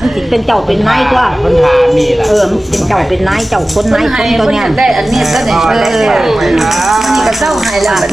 มันสิเป็นเจ้าเป็นนายตัวคนถามมีล่ะเออมันเป็นเจ้าเป็นนายเจ้าคนคนนายคให้นตัวคนอเนี้ยยากได้อันนี้ก็ได้ช่วยได้แล้วนี่ก็เศร้าให้แล้วบัด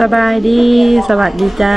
สบายดีสวัสดีจ้า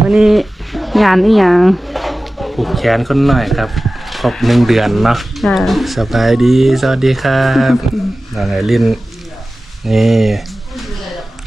วันนี้งานอีหยังผูกแขนคนหน่อยครับครบหนึ่งเดือนเนาะค่ะสบายดี สวัสดีครับน้องไอรินนี่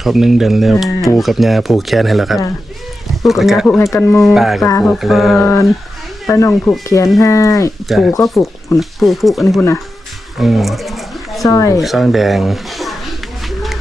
ครบหนึ่งเดือนแล้วปูกับยาผูกแขนให้แล้วครับค่ะผูกกับยาผูกให้กันหมูป้าก็ผูกผูกแล้วเฟินป้าน้องผูกเขียนให้จ้ะปู่ก็ผูกพุ่นน่ะปู่ผูกอันนี้คุณนะอืมสร้อยผูกซ่องแดง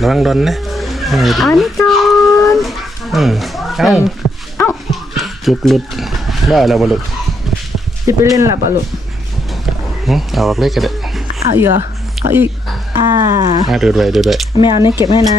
ระวังโดนนะอืมอันนี้ก่อนอืมเอ้าเอ้าจุกหลุดได้แล้วบ่ลุกจะไปเล่นหลับอะลูกหึเอาออกเลยก็ได้เอาอีกเหรอเอาอีก อ่าอ่าดูด้วยดูด้วยแมวนี่เก็บให้นะ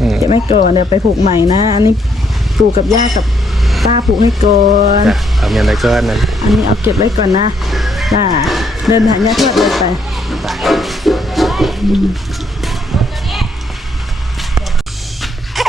อืม เก็บให้ก่อนเดี๋ยวไปผูกใหม่นะ อันนี้ปู่กับย่ากับป้าผูกให้ก่อน จ้ะเอาเมียนอะไรก้อนนั้นอันนี้เอาเก็บไว้ก่อนนะน่าเดินหายาทวดเลยไป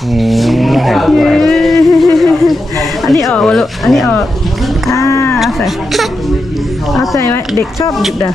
อืมไม่ให้ลูกไว้อันนี้ออกวะลูกอันนี้ออกอ่าเอาใส่เอาใส่ไว้ เด็กชอบหยิบเด้อ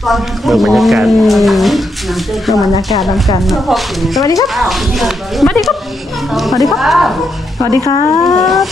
เบิ่งบรรยากาศอืมดูบรรยากาศนำกันเนาะสวัสดีครับ สวัสดีครับ สวัสดีครับ สวัสดีครับ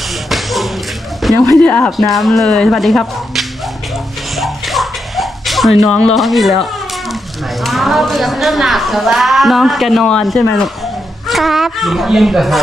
ยังไม่ได้อาบน้ำเลย สวัสดีครับเฮ้ยน้องร้องอีกแล้ว น้องจะนอนใช่ไหมลูกยิ้มกับไห้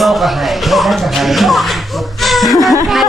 นอกกับไห้นอกกับไห้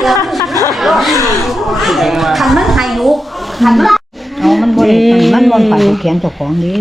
คันมันให้ลูกคันมัน เอามันบ่ได้มันบ่ไปผูกแขนเจ้าของนี่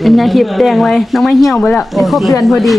เป็นยาทิพย์แดงไว้ น้องไม่เหี่ยวไปแล้วได้ครบเดือนพอดี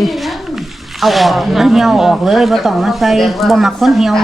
เอาออกมันเหี่ยวออกเลยบ่ต้องมาใส่บ่มักคนเหี่ยว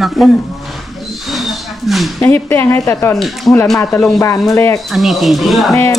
มักคนยาทิพย์แดงให้แต่ตอนหุ่นละมาแต่โรงพยาบาลเมื่อแรก อันนี้ติแมน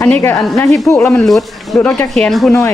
อันนี้ก็อันหน้าที่พูกแล้วมันหลุดหลุดออกจากแขนผู้น้อย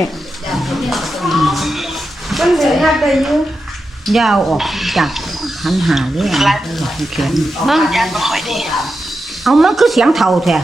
ยาวออกจากหันหาเลยผูกแขน เอามันคือเสียงเท่าแท้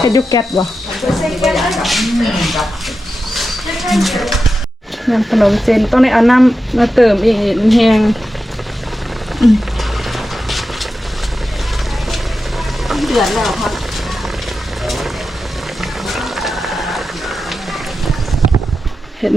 เป็นยุคแก๊สวะน้ำขนมเจนต้องได้เอาน้ำมาเติมอีกมันแห้งเห็ด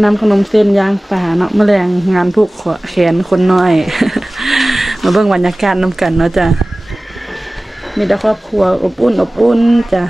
น้ำขนมเส้นย่างป่าเนาะแมลงงานผูกขวแขนคนน้อย มาเบิ่งบรรยากาศน้ำกันเนาะจ้ะมีแต่ครอบครัวอบอุ่นอบอุ่นจ้ะ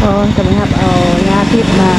พอจะไม่ครับเอายาพิษมา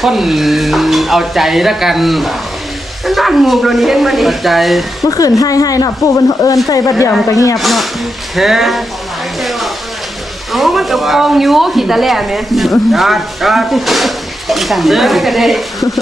คนเอาใจแล้วกัน บ้านหมู่เรานี่เห็นบ่นี่เอาใจเมื่อคืนให้ให้เนาะปู่เป็นเอิญใส่บัดเดียวมันก็เงียบเนาะแท้โอ้มันก็กองอยู่ขี้ตะแหล่แม่จอดจอดมันก็ได้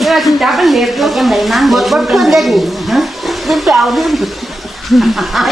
เออสิจับมันเหน็บอยู่จังไดมั้งบ่บ่ขึ้นได้ดิฮะขึ้นไปเอาดิ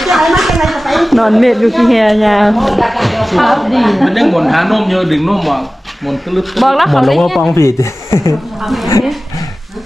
จะให้มาจังไดก็ไปนอนเม็ดอยู่ที่แฮยาวมันดึงหมุนหานมเยอะดึงนมว่ะหมุนกระลึบบอกแล้วหมเขาดแล้เล่วนว่าปองผิด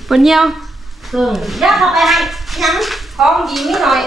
ปนเหี่ยว ย่าเข้าไปให้ยังของดีนิดหน่อย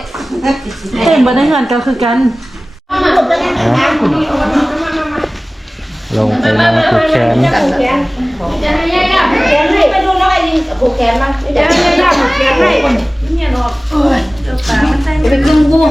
เต้นบันไดเงินก็คือกันลงไปนอนผูกแขนไปดูน้อยยิงผูกแขนมาจะให้ย่าผูกแขนให้เนี่ยเนาะเอ้ยเจ้าตามันใส่ไปครึ่งบู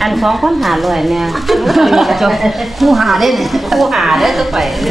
อันของคนหาลอยเนี่ยจบผู้หาได้เนี่ยผู้หาได้ตัวไปไ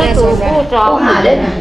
ม่ถูกผู้จองหาได้เนี่ย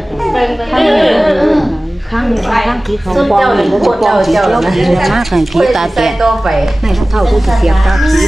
ข้างนี้ข้างที่เขาปองเลยพวกปองสีเขียวเขียวมากเลยผีตาแตกต่อไปในเท่าเท่ากูจะเสียบตาผี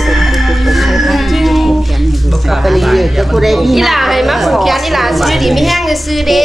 ไปเรื่อยๆจะกูได้ดีอีหลาให้มาผูกแขนอีหลาซื้อดีไม่แห้งซื้อเด้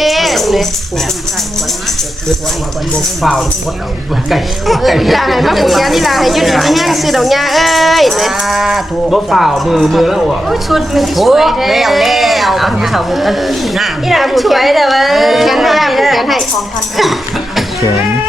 เนี่ยเปล่าพดเอาไก่เอออีหลาให้มาผูกแขนอีหลาให้ยืดดีไม่แห้งซื้อดอกยาเอ้ยเนี่ยถูกบ่เปล่ามือมือแล้วอะชุดมันสโอ้วยแท้แล้วแล้วมันผู้ชายกันหน้าอีหลาช่วยแต่ว่าแขนให้แขน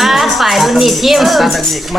มาฝ่ายรุ่นนี้ทีม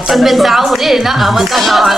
จนเป็นสาวหมดนี่เนาะเอามาตลอด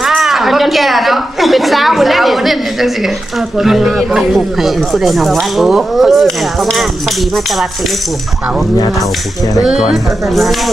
นะมันจนแก่เนาะเป็นสาวหมดแล้วนี่จังสิเขาปลูกให้อันผู้ใดน้องว่าโอ้เขาอีนั่นเขามาพอดีมาจะวัดเป็นได้ปลูกเสายาเฒ่าผูกแขนให้ก่อน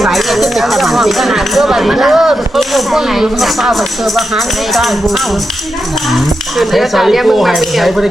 ไหวเนี่ยก็เป็นตะมันเป็นขนาดเพื่อวันเออเขาคงไหนเขาเฝ้าแบบเจออาหารในตอนบูชาคือเดี๋ยวตอนนี้ยงมึงมาเกี่ยวบ่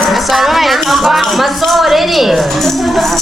ได้เก็บไว้ซอยไว้มาโซ่ได้ดิ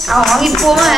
เอาของอีปูมา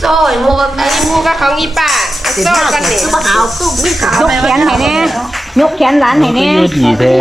โซ่หมูกับไอ้หมูกับของอีป้าโซ่กันนี่คือมาหาคือมีขายกแขนให้แน่ยกแขนหลานให้แน่ยืดดีแท้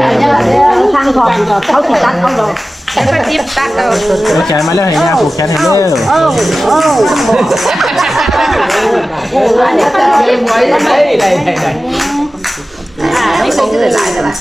ทางทองเขาสิตัดเอาดอกแล้วก็จิ้มตักเอาผูกแขนมาแล้วให้ยาผูกแขนให้เร็วได้ได้ได้ไม่คงเลยหลายแต่ละ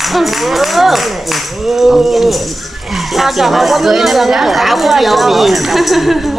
เคยนะแล้วขาวผู้เดียวมี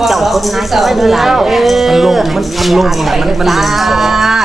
เจ้าคนนั้นก็ไม่ดูแลมันลงมันมันลงมันมันตา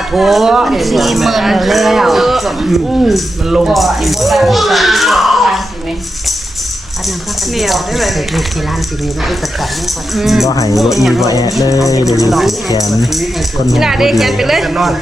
โถสี่หมื่นแล้วมันลงลูกที่ร้านสิมีมันก็ตัดนี่ก่อนบ่ให้บ่อีบ่แอะเลยเดี๋ยวนี้ผูกแขนคนหูน่าได้แกนไปเลยนอน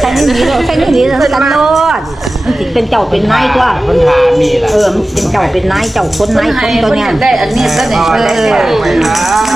ใส่นี่นี่ใส่นี่นี่แล้วกันโนดมันสิเป็นเจ้าเป็นนายตัวมันทามีล่ะเออมันเป็นเจ้าเป็นนายเจ้าคนนายคนตัวเนี้ยได้อันนี้ก็ได้ช่วยได้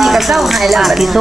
นี่ก็เจ้าให้แล้วพี่โต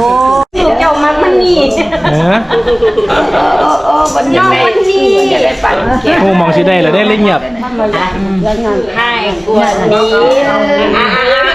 เจ้ามันมันนี่เออมันน้องมันนี่จะได้ปั่นโอ้มองสิได้แล้วได้เลยเงียบให้กวดนี้อ่า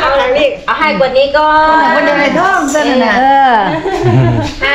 เอาทางนี้เอาให้กวดนี้ก่อนมันจะไม่ท้องซะนะเออให้กวดนี้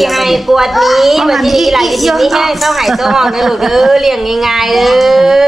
ที่ให้กวดนี้วันที่หลายที่นี้ให้เจ้าให้เจ้าห้องนะลูกเด้อเลี้ยงง่ายๆเด้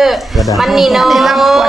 อมันนี่น้อ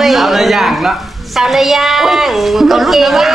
ยเอาละอย่างเนาะสาวนาย่างคนเก่งเลย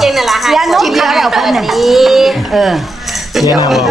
เก่งนั่นแหละให้กินแล้วกวดนี้เออ เสียหน้าบอก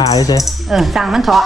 หายเด้เออสั่งมันเถาะ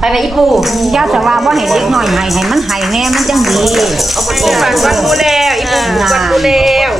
ไปไปอีปูเจ้าจะว่าว่าให้เด็กหน่อยให้ให้มันให้แน่มันจังดีฝันวันกูแล้วอีปูวันกูแล้ว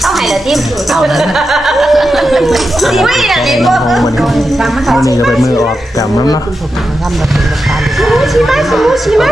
เท่าไหร่ละทิมเอาเลยอุ้ยนั่นเองบ่ห้องมันมื้อนี้ก็เป็นมือออกกำมันเนาะชิมะชิมะชิมะ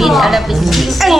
บินอะไรเป็นเอ้ย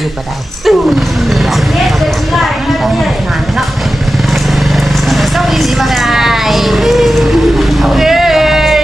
อยู่ก็ได้ต้องดีสิ มาได้เอ้ย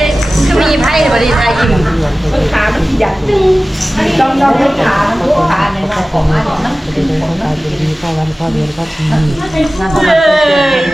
ก็มีไพ่บริไทยยิ้ม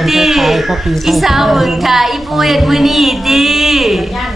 เดีก็ปีอีสาวมึงค่ะอีปูเอ็ดมือนี่ดี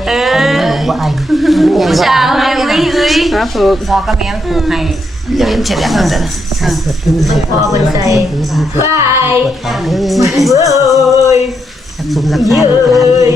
เออว่าไอ้ผู้สาวแม่อุ้ยอุ้ยครับผูกพอกับแม่มันผูกให้ จะเป็นเฉลียงกันจ้ะพอคนใจบายเว้ยซุ่มราคา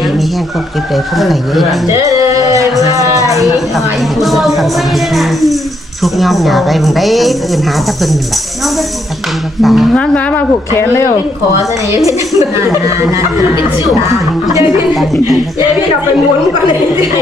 ยังมีแห้งครบเก็บได้พุ่งไหลเยอะเด้อบายทำให้ผู้ทำสำคัญทุกย่อมหนาได้บางได้อื่นหาถ้าเพิ่นแหละถ้าเพิ่นรักษาร้านฟ้ามาผูกแขนเร็วขอเสนอเป็นนั่นนั่นเป็นสิวยายพี่ยายพี่เราไปหมุนก่อนเลย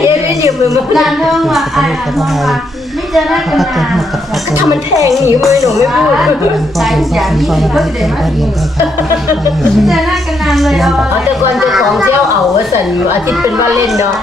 ยายพี่ยืมมือมาก็จะหมดกับกับถ้ามั นแทงหนีมือหนูไม่พูดใช่อย่างนี้ก็เรียนได้เอาแต่ก่อนเจ้าของเที่ยวเอาว่าสันอาทิตย์เป็นว่าเล่นเนาะ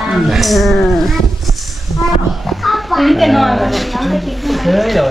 เฮ้ยเดี๋ยว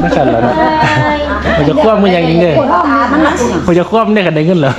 ไม่ขันแล้วนะมันจะคว่ำมันยังยิงเด้อมันจะคว่ำได้กันได้เงินเหรอ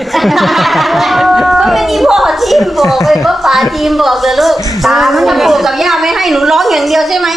ก็ไม่มีพ่อทีมบอกเลยว่าป๋าทีมบอกเลยลูกตามันจะปู่กับย่าไม่ให้หนูร้องอย่างเดียวใช่ไหม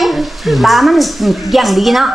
ตามันอย่างดีเนาะ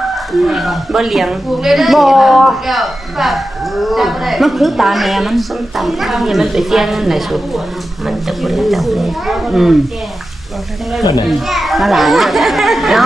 บ่เลี้ยงบ่มันคือตาแม่มันส้มตำนี่มันไปเที่ยงนั่นไหนสุดมันจะคนละจับเลยอืมนั่นน่ะมาหลาน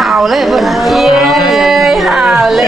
เอาเลยพุ่นเย้ห่าวเล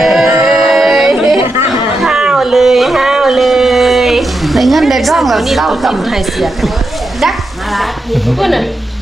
ยห่าวเลยห่าวเลย ในเงินได้ร่องแล้วเศร้ากับให้เสียดัก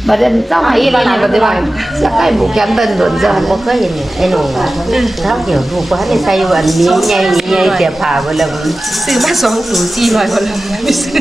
ประเด็นเศร้าให้อีหลานปฏิบัติจะใกล้บุกแกนเดินโดนเจ้าบ่เคยเห็นไอ้หนูเท่าเดี๋ยวลูกว่าให้ใส่วันนี้ใหญ่ใหญ่เสียผ้าบ่แล้วซื้อมาสองตัวสี่ร้อยคนละไม่ซื้อ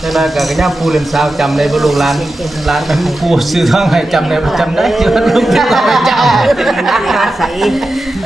แต่ว่ากับย่าปูเล่นสาวจำได้บ่ลูกร้านร้านปูซื้อทองให้จำได้บ่จำได้เยอะลูกที่ก็ไปจำอาศัย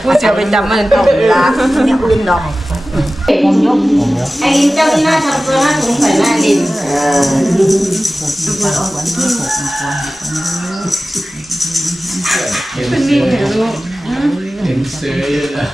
ผู้เสียไปจำมันลาเนี่ยอื่นดอก ไอ้เจ้าหน้าทำตัวหน้าสงสัยหน้าดินเห็นเสืออยู่แล้ว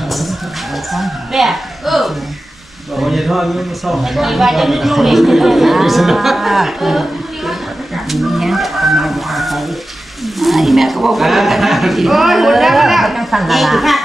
แบบเออบอกว่าอย่าทอดมันซ่อมมีว่าจะนึกลูกเอ งแม่ก็บอกว่าโอ้ยหมดแล้วแล้วจังสั่นละล่ะ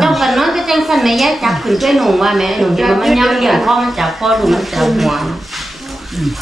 เจ้ากันนอนก็จังสันแม่ย่าจับขึ้นช่วยหนูว่าแม่หนูจะมันย่ำเหลี่ยมพ่อมันจับพ่อดูมันจับหัว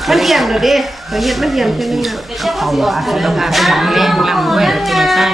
มันเอี่ยมเดี๋ยวดิเขาเฮ็ดมันเอี่ยมขึ้นนึงอะแม่ลำด้วยเป็นไส้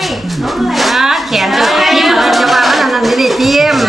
อ่าแขนจะที่มันจะว่ามันนั่นนี่เทียมข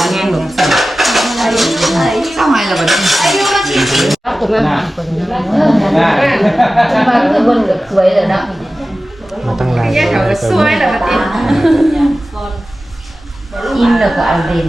องแง่หนูทำไมล่ะบัดนี้น่ามาคือเบิ่งก็สวยเลยเนาะมาตั้งหลายแยกเขาก็สวยแล้วบัดนี้อิ่มแล้วก็เอาเรียนนี่เพิ่นเอาน้องล้างบ่ไหวอะคือเขาเรียนเพิ่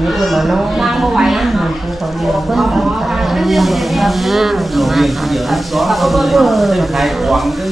นเอาสารเดี๋ยวสองคนขายของซึ่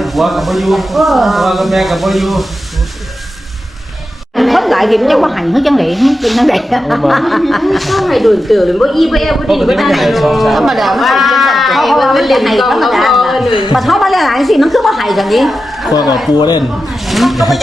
งหัวกับพ่อยูหัวกับแม่กับพ่อยูคน หลายเห็นยังว่าหันเขาจังได๋เป็นจังได๋ต้องให้ดูเตือเลยว่าอีเบ้บ่ดีบ่ได้ธรรมดาว่าเขาเอาไปเล่นกองเขาก็หนึ่งมาเท่ามาหลายๆสิมันคือบ่ให้กันดิพวกกับปูเล่น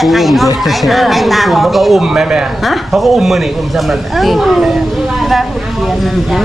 ปูอุ้มเลยเขาก็อุ้มแม่แม่เขาก็อุ้มมือนี่อุ้มซ้ำนั่น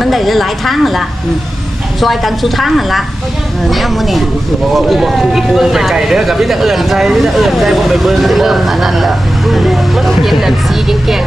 มันได้หลายทางนั่นล่ะซอยกันสุทางนั่นล่ะเออแนวมื้อนี้บอกว่าอุ้มอุ้มไปไกลเด้อกับพี่จะเอื่นใจพี่จะเอื่นใจผมไปเบิ้งเริ่มอันนั้นแล้ว มันต้องเห็นแบบสีแกง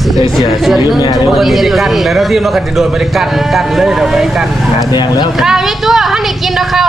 เสียเสียชีวิตแม่เลยปกติจะกันในเราที่เราคันจะโดนไปได้กันกันเลยเดี๋ยวไปกันหาแดงแล้วข้าวมีตัวท่านได้กินแล้วเข้า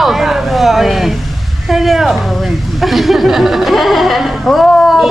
โอ้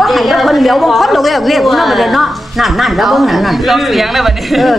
บ่ให้แล้วคนเดียวบ่คนดอกเรียกเรียกเนาะบ่ได้เนาะนั่นนั่นแล้วเบิ่งนั่นนั่นลองเสียงเลยวันนี้เออ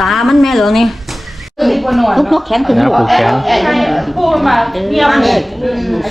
ตามันแม่เหลือ งนี่ลูกนกแขนขึ้นนะลูกผูกแขน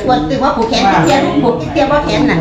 ปวดตึงว่าผูกแขนเตี้ยผูกเตี้ยว่าแขนน่ะ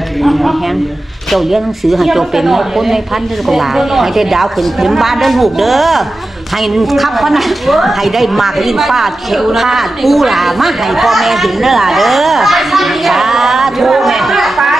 แขนเจ้าเรียนหนังสือให้เจ้าเป็นคนในพันธุ์เด้อก็หลายให้ได้ดาวขึ้นเต็มบ้านเด้อลูกเด้อให้คับพะนะให้ได้มากลิ้นฟ้าเขียวพาดปูหลามาให้พ่อแม่เห็นเด้อล่ะเด้อสาธุแม่สา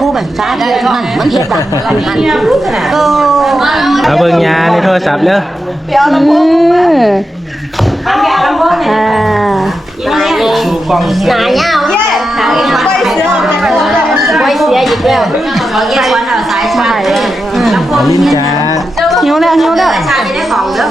ธุแม่สาธุนั่นมันเฮ็ดดังนั่นโอ้เอาเบิ่งยาในโทรศัพท์เด้อ อ่าดูกล้องเสียไว้เสียอีกแล้วเขาแยกวันเอาสายชาลิ้นจ้าหิวแล้วหิวแล้วชาจะได้ของเด้อ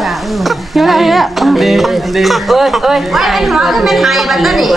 หิวแล้วหิวแล้วดีดีเอ้ยเอ้ยว่าเป็นหมอก็เป็นไทยบัดนั้นนี่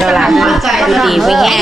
เราหลังดีไปแย่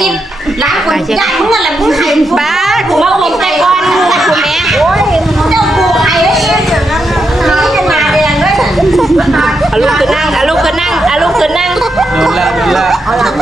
ล้างคนยากมึงนั่นแหละมึงไทยป้ากูมาลงใจก่อนมึงกูแม่โอ้ยเจ้ากูไทยเลยเดี๋ยวนั้นนี่จะมา แดงด้วยอาลูกขึ้นนั่งอาลูกขึ้นนั่งอาลูกขึ้นนั่งโดนละโดนละ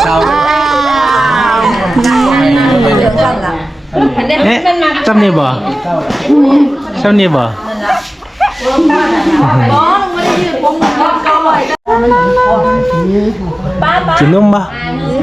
เช้าเรื่องจังล่ะเอ๊ะจำนี่บ่จำนี่บ่กินนมบ่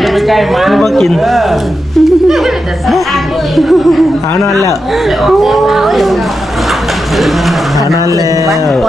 จะไปใกล้มันไม่บ่กินเอานอนแล้วเอา นั่นแล้ว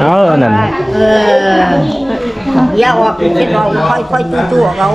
เอาอันนั้นอย่าออกคิดเราค่อยค่อยตู้ๆเรา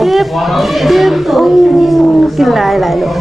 กินหลายหลายลูก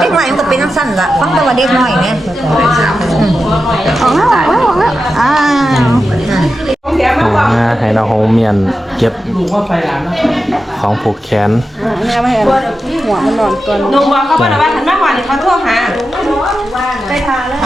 เด็กน้อยมันก็เป็นน้ำสั้นละฟังแต่ว่าเด็กน้อยเนี่ยออกแล้วออกแล้วออกแล้วอ่า วอ่าให้น้องหงเมียนเก็บดูว่าไฟหลังของผูกแขนอะแม่ไม่เห็นหัวมันนอนก่อนหนูบอกเขาว่าว่าหันมากกว่านี่เขาโทรหาเ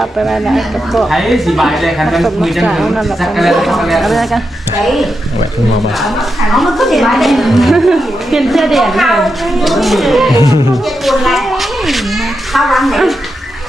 อาไปไว้แล้วกับพ่อไทยสีบายเลยคันกันมือจังถึงสักกะแลสักกะแลเอาไปไว้กันแหวกขึ้นมาบ้างเอามันก็สิหลายเด้เปลี่ยนเสื้อแดงเลยข้าวหลังไหน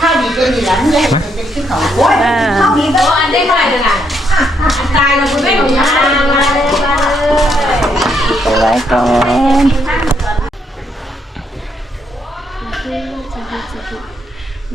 ข้าวดีเป็นดีหลังเลยโอ้ยข้าวดีก็อันได้เท่าไหร่จังอะ ตายแล้วคุณไม่หนูมามาเลยมาเลยเอาไว้ก่อน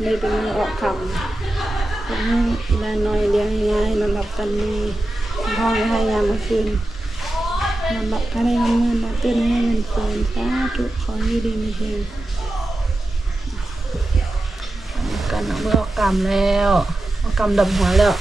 เลยเป็นออกคำให้แม่น้อยเลี้ยงง่ายนอนหลับกันมีห้องให้ยามเมื่อคืนนอนหลับให้ได้เงินเงินมาเต้นให้เงินเกินสาธุขอให้ดีมีเฮงกันเอาเมื่อออกกรรมแล้วออกกรรมดับหัวแล้ว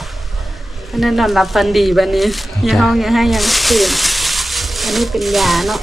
อันนั้นนอนหลับฟันดีแบบนี้ยังห้องยังให้ยังตื่นอันนี้เป็นยาเนาะ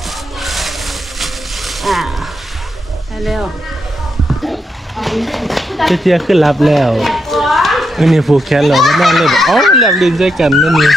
อ่าให้แล้วเจ๊เจียขึ้นรับแล้วอันนี้ผูกแขนเราไม่นั่งเลยบอกอ๋อมันแลบลิ้นใส่กันนั่นนี่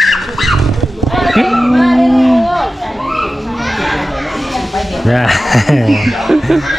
ย่า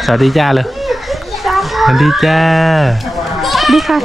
สวัสดีจ้าเลยสวัสดีจ้าดีค่ะ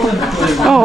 โอ้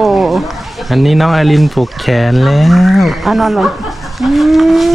อันนี้น้องไอรินผูกแขนแล้วอานอนลง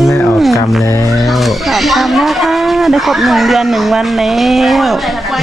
แม่ออกกรรมแล้วขอบคุณแล้วค่ะได้ครบหนึ่งเดือนหนึ่งวันแล้ว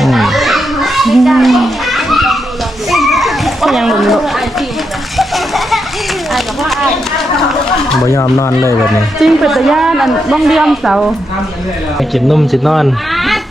อืมก็ยังหนุ่มอยู่บ่ยอมนอนเลยแบบนี้จริงเป็นตะย่านอันบ้องเดียมเสาไปกินนุ่มสินอน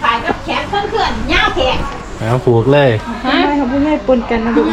ฝ่ายกับแขนเพื่อนเพื่อนๆย่าแขกเอาผูกเลยทำ ไมเขาพูดไม่ปนกันนะลูก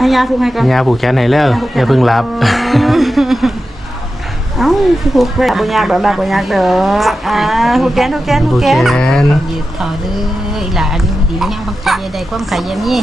ให้ยาทุกให้กันยาผูกแขนให้แล้วอย่าเพิ่งรับ เอ้าทุกไปบุญยากดอกดักบุญยากเด้ออ่าทุกแกนทุกแกนทุผูกกแกแขนนยืดถอเลยหลานดียังบังเกิดได้ความขยันนี่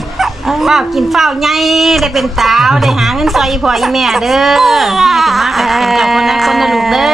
เฝ้ากินเฝ้าใหญ่ได้เป็นสาวได้หาเงินซอยอีพ่ออีแม่เด้อให้ถึงมากกับเป็นเจ้าคนนั้นคนนั้นลูกเด้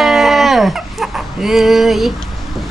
อเอ้ย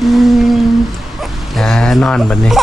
อืมอ่านอนบัดนี้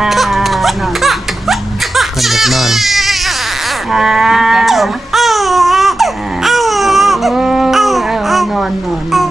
อ่านอนคนอยากนอนอ่าอ่าโอ้เอานอนนอนนอน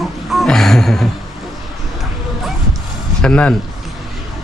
ฉันนั่น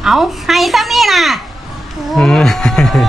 เอาให้ซ้ำนี่น่ะอืม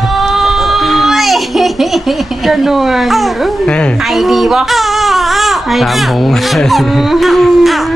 โอ้ยจะนอนเอ้ยให้ดีบ่สามหง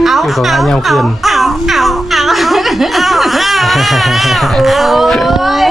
เอาคือของอันยามคืนเอาเอาเอาเอา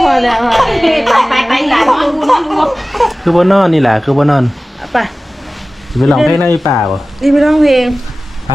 พอแล้วพอไปไปไปหลานคือบ่นอนนี่แหละคือบ่นอนไปจะไปร้องเพลงในป่าบ่นี่ไปร้องเพลงไป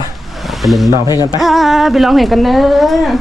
ไปเล่นร้องเพลงกันไปอ่าไปร้องเพลงกันเนอะ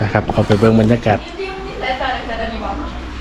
นะครับเอาไปเบิ่งบรรยากาศ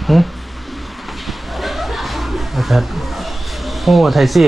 หึนะครับโอ้ไทยซี่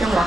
จังหวะ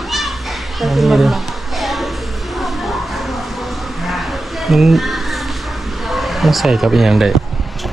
มันมันใส่กับอีหยังได้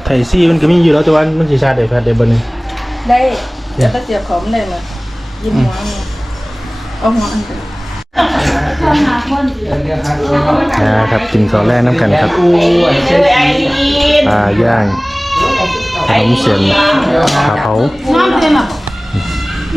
ไทยซี่มันก็มีอยู่แล้วแต่ว่ามันสิชาติได้แพทย์ได้บ่นี่ได้จะตะเจียบของได้เลยยิ้มหัวเอาหัวอันกันนะครับกินข้าวแรกน้ำกันครับปลาย่างขนมเสียนปลาเผานอนเลยหรอ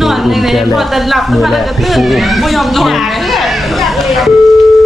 นอนเลยพอแต่หลับมือแรกที่ปูอุ้มไม่ยอมกิน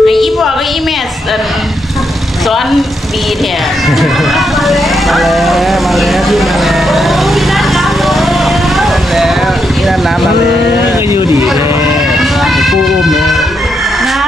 ไอ้อีพ่อกับอีแม่อั่น สอนดีแท้มาแล้วมาแล้วพี่มาแล้วมาแล้วนี่ด้านน้ำมาแล้วก็อยู่ดีเลยปูอุ้มเลยนะ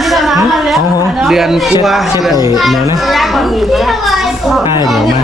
ที่เราล้างมาแล้วเดือนกเช็ดว่าเช็ดไอ้เนื้อนะใช่เดี๋ยวมา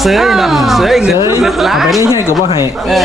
เสืออีกเนาะเสืออีกเงินเงินล้าเอานไปได้ใช่กับว่าให้อ่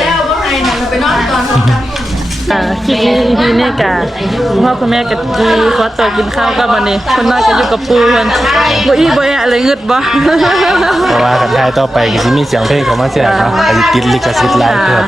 าคลิปนี้ EP นี้กะพ่อคุณแม่กับจีขอตัวกินข้าวกับวันนี้คนน้อยก็อยู่กับปูเพิ่นบ่อีบ่แอะเลยงึดบ่ เพราะว่ากันทายต่อไปก็จะมีเสียงเพลงเขามาแจกเนาะอาจจะติดลิขสิทธิ์ไลน์เพิ่ม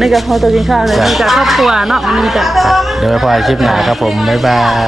นี่ก็พอตัวกินข้าวเลยมีแต่ครอบครัวเนาะมีแต่เดี๋ยวไปพอคลิปหน้าครับผมบ๊ายบาย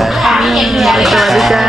สวัสดีจ้า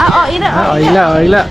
อ้าวอ๋ออีกแล้วเอาอีกแล้วเอาอีกแล้ว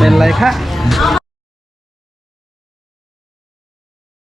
เป็นไรคะ